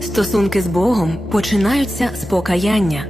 Стосунки з Богом починаються з покаяння.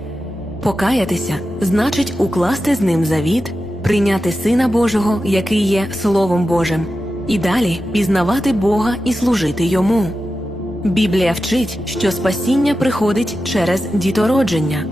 Покаятися значить укласти з ним завіт, прийняти Сина Божого, який є Словом Божим, і далі пізнавати Бога і служити йому. Біблія вчить, що спасіння приходить через дітородження.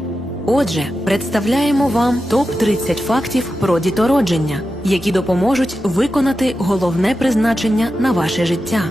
Отже, представляємо вам топ 30 фактів про дітородження, які допоможуть виконати головне призначення на ваше життя.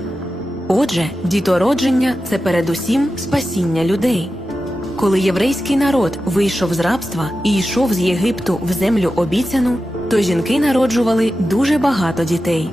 Отже, дітородження це передусім спасіння людей. Коли єврейський народ вийшов з рабства і йшов з Єгипту в землю обіцяну, то жінки народжували дуже багато дітей.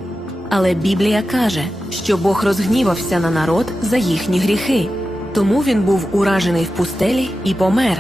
Але Біблія каже, що Бог розгнівався на народ за їхні гріхи, тому він був уражений в пустелі і помер.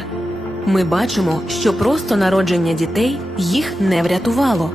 Ми бачимо, що просто народження дітей їх не врятувало.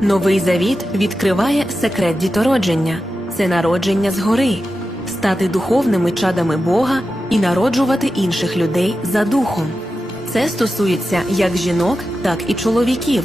Новий завіт відкриває секрет дітородження це народження згори, стати духовними чадами Бога і народжувати інших людей за духом. Це стосується як жінок, так і чоловіків.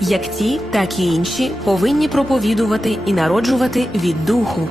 Як ті, так і інші повинні проповідувати і народжувати від духу.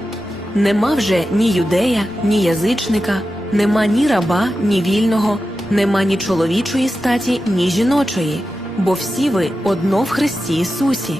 Нема вже ні юдея, ні язичника, нема ні раба, ні вільного, нема ні чоловічої статі, ні жіночої, бо всі ви одно в Христі Ісусі.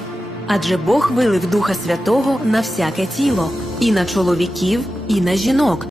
Адже Бог вилив Духа Святого на всяке тіло, і на чоловіків, і на жінок.